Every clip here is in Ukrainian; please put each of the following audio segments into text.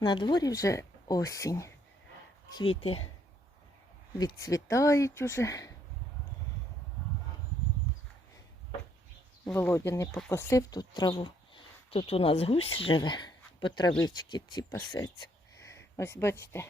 На дворі вже осінь. Квіти відцвітають уже. Володя не покосив тут траву. Тут у нас гусь живе, по травичці ці пасеться. Ось бачите,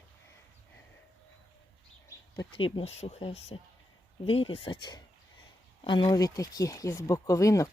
потрібно сухе все вирізати. А нові такі із боковинок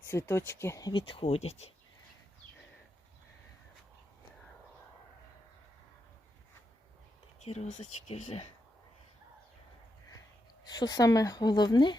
цвіточки відходять. Такі розочки вже. Що саме головне,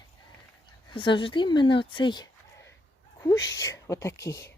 завжди в мене оцей кущ отакий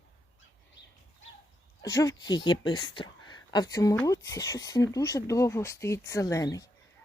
жовтіє швидко. А в цьому році щось він дуже довго стоїть зелений.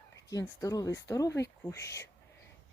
Такий він здоровий, здоровий кущ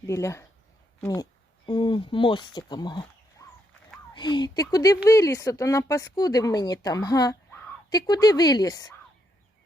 біля мостика мого. Ти куди виліз? Ото напаскудив мені там, га? Ти куди виліз?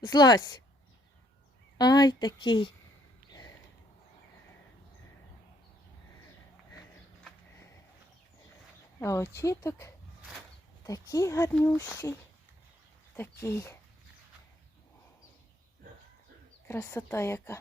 Злазь. Ай, такий. А очіток такий гарнющий, такий. Красота яка.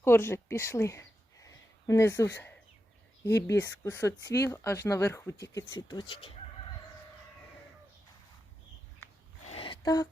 Коржик пішли. Внизу гібіскус оцвів, аж наверху тільки цвіточки. Так.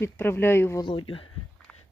Відправляю Володю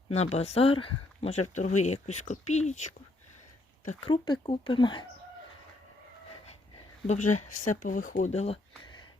на базар. Може, вторгує якусь копієчку. Та крупи купимо. Бо вже все повиходило.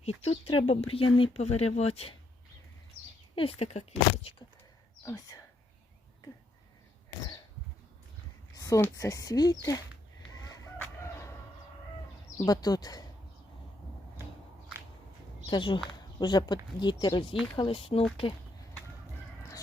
І тут треба бур'яни повиривати. І ось така квіточка. Ось. Сонце світить. Бо тут, кажу, вже діти роз'їхались, внуки,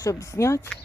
щоб зняти.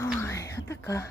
Ой, а така.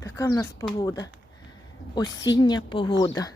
Така в нас погода. Осіння погода.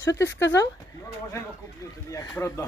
Що ти сказав? Ну, можемо куплю тобі, як продам.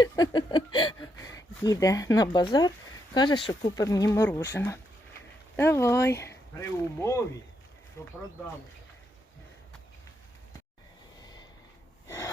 Їде на базар, каже, що купить мені мороженого. Давай. При умові, що продам.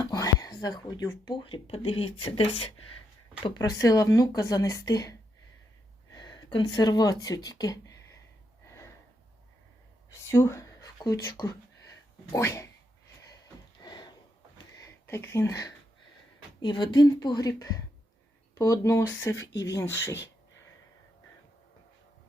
Ой, заходжу в погріб, подивіться, десь попросила внука занести консервацію, тільки всю в кучку. Ой. Так він і в один погріб поодносив, і в інший.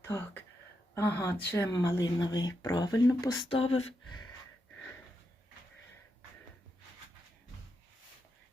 Так, ага, джем малиновий правильно поставив.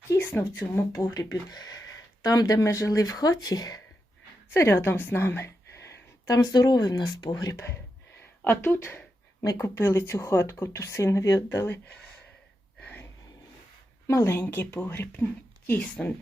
Тісно в цьому погрібі. Там, де ми жили в хаті, це рядом з нами. Там здоровий в нас погріб. А тут ми купили цю хатку, ту синові віддали. Маленький погріб, тісно.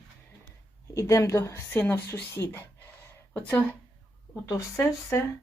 Йдемо до сина в сусіда. Оце, ото все, все.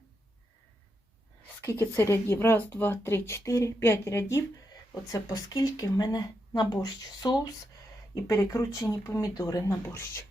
Скільки це рядів? Раз, два, три, чотири, п'ять рядів. Оце по скільки в мене на борщ соус і перекручені помідори на борщ.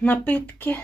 Напитки.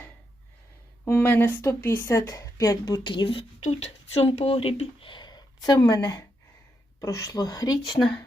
У мене 155 бутлів тут, в цьому погрібі. Це в мене прошлорічна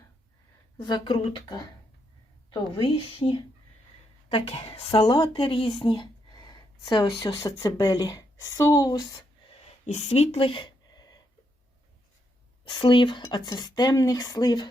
закрутка. То вишні, таке салати різні. Це ось ось сацебелі соус і світлих слив, а це з темних слив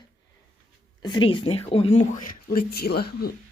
з різних. Ой, мух летіла,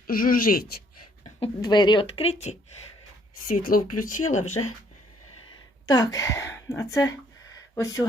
жужить. Двері відкриті. Світло включила вже. Так, а це ось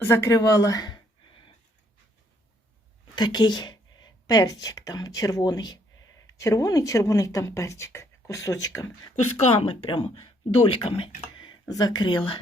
закривала такий перчик там червоний. Червоний, червоний там перчик кусочками, кусками прямо, дольками закрила.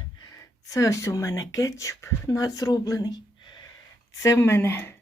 Це ось у мене кетчуп зроблений. Це в мене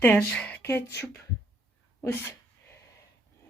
теж кетчуп. Ось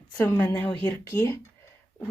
це в мене огірки у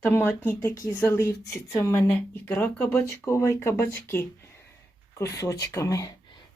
томатній такій заливці. Це в мене ікра кабачкова і кабачки кусочками.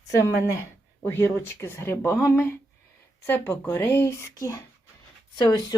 Це в мене огірочки з грибами. Це по-корейськи. Це ось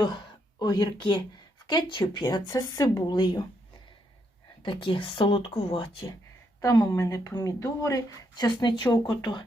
огірки в кетчупі, а це з цибулею. Такі солодкуваті. Там у мене помідори, чесничок ото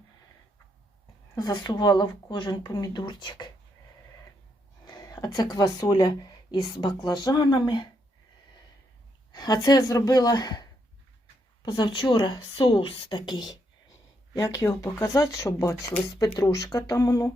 засувала в кожен помідорчик. А це квасоля із баклажанами. А це я зробила позавчора соус такий. Як його показати, щоб бачили? З петрушка там воно.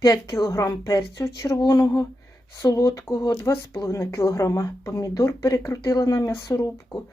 5 кг перцю червоного солодкого, 2,5 кг помідор перекрутила на м'ясорубку.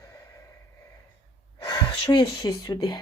Що я ще сюди?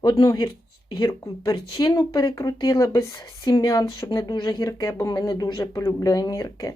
Одну гір... гірку перчину перекрутила без сім'ян, щоб не дуже гірке, бо ми не дуже полюбляємо гірке.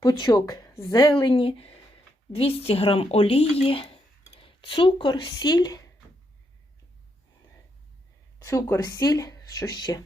Пучок зелені, 200 г олії, цукор, сіль. Цукор, сіль, що ще?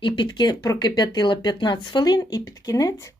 І під прокип'ятила 15 хвилин, і під кінець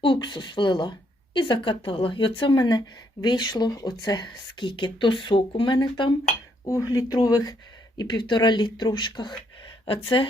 уксус влила і закатала. І оце в мене вийшло оце скільки. То сок у мене там у літрових і півтора літровшках, а це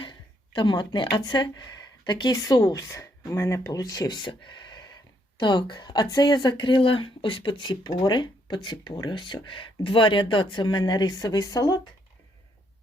томатний, а це такий соус у мене получився. Так, а це я закрила ось по ці пори, по ці пори ось. Два ряда це в мене рисовий салат.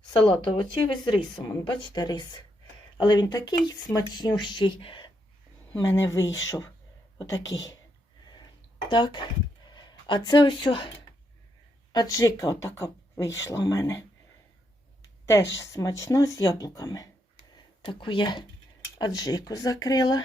Салат овочевий з рисом. Бачите, рис. Але він такий смачнющий в мене вийшов. Отакий. Так. А це ось аджика отака вийшла в мене. Теж смачна з яблуками. Таку я аджику закрила.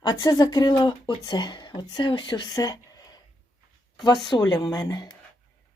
А це закрила оце. Оце ось все квасоля в мене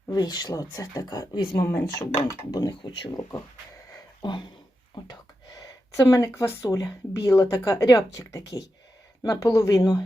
вийшла. Оце така. Візьму меншу банку, бо не хочу в руках. О, отак. Це в мене квасоля біла, така, рябчик такий. Наполовину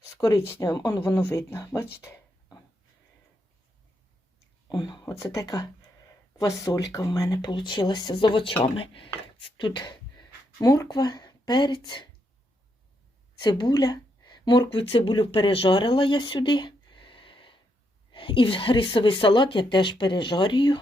з коричневим. Он воно видно, бачите? Он, оце така квасолька в мене вийшла з овочами. Тут морква, перець, цибуля. Моркву і цибулю пережарила я сюди. І рисовий салат я теж пережарюю.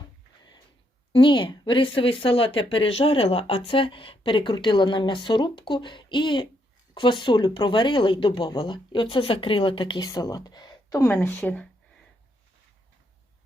Ні, рисовий салат я пережарила, а це перекрутила на м'ясорубку і квасолю проварила і додавала. І оце закрила такий салат. То в мене ще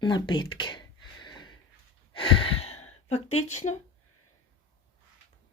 напитки. Фактично,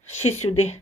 ще сюди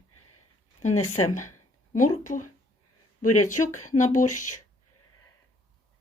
нанесемо моркву, бурячок на борщ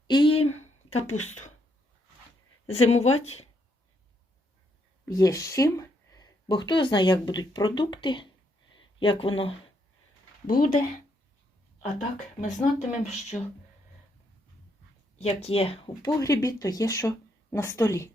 і капусту. Зимувати є з чим, бо хто знає, як будуть продукти, як воно буде. А так ми знатимемо, що як є у погрібі, то є що на столі.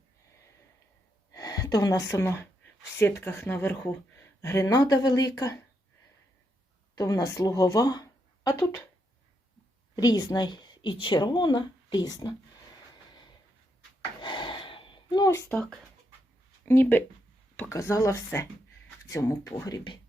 То в нас воно в сітках наверху гренада велика, то в нас лугова, а тут різна і червона, різна. Ну, ось так. Ніби показала все в цьому погрібі.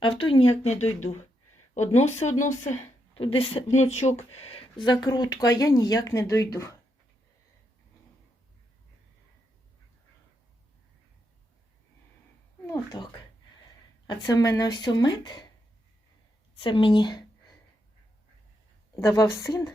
А в той ніяк не дойду. Односи, односи, туди внучок закрутку, а я ніяк не дойду. Ну так. А це в мене ось мед. Це мені давав син.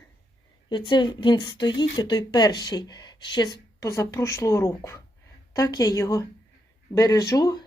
І оце він стоїть, отой перший, ще з позапрошлого року. Так я його бережу.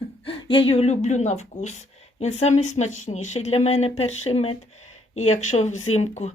Я його люблю на вкус. Він самий смачніший для мене перший мед. І якщо взимку,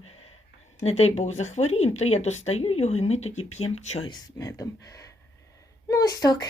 не дай Бог, захворіємо, то я достаю його і ми тоді п'ємо чай з медом. Ну, ось так.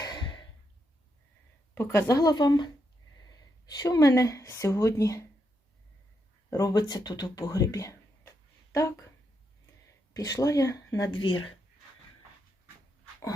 Показала вам, що в мене сьогодні робиться тут у погребі. Так, пішла я на двір. О.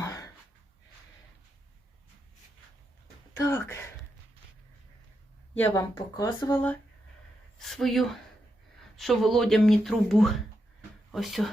Так, я вам показувала свою, що Володя мені трубу ось о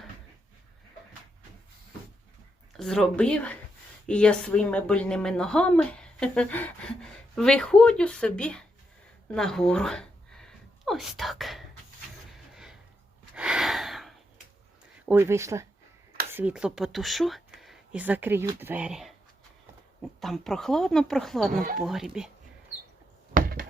зробив. І я своїми больними ногами виходжу собі нагору. Ось так. Ой, вийшла світло потушу і закрию двері. Там прохладно, прохладно в погрібі.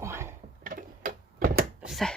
О. Все.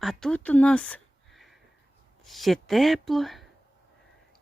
А тут у нас ще тепло.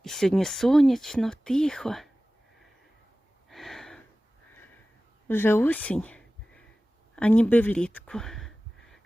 І сьогодні сонячно, тихо. Вже осінь, а ніби влітку.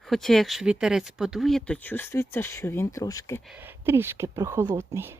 Хоча якщо вітерець подує, то чувствується, що він трошки трішки прохолодний.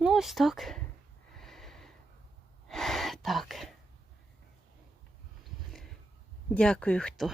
Ну, ось так. Так. Дякую, хто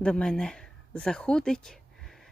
до мене заходить.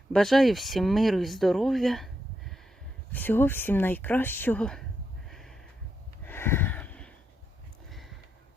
Бажаю всім миру і здоров'я. Всього всім найкращого.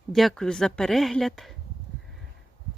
Дякую за перегляд.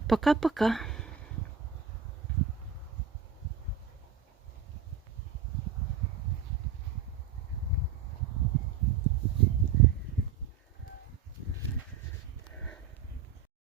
Пока-пока.